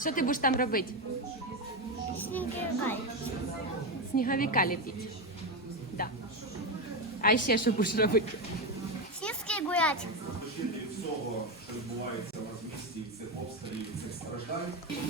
Що ти будеш там робити? Снігай. Сніговика ліпити. Да. А ще що будеш робити? Сніжки гулять.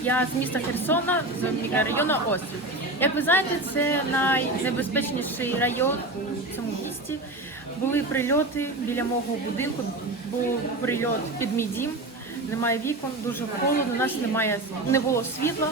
Я з міста Херсона, з мікрорайону Острів. Як ви знаєте, це найнебезпечніший район у цьому місті. Були прильоти біля мого будинку, був прильот під мій дім. Немає вікон, дуже холодно, у нас немає не було світла.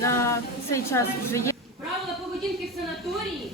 На цей час вже є. Правила поведінки в санаторії.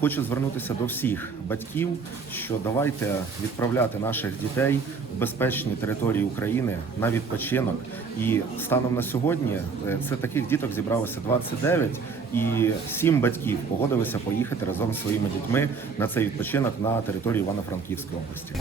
Хочу звернутися до всіх батьків, що давайте відправляти наших дітей в безпечні території України на відпочинок. І станом на сьогодні е, це таких діток зібралося 29, і сім батьків погодилися поїхати разом з своїми дітьми на цей відпочинок на території Івано-Франківської області.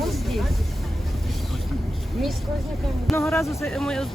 Одного разу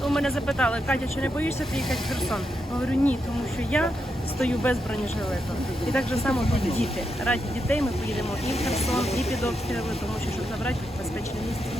у мене запитали, Катя, чи не боїшся ти їхати в Херсон? Говорю, ні, тому що я стою без бронежилету. І так же само будуть діти. Раді дітей ми поїдемо і в Херсон, і під обстріли, тому що щоб забрати безпечне місце.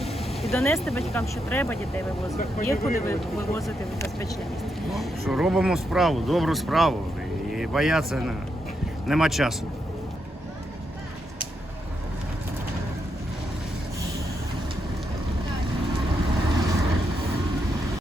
І донести батькам, що треба дітей вивозити. Є куди вивозити в безпечне місце. що робимо справу, добру справу. І бояться нема часу.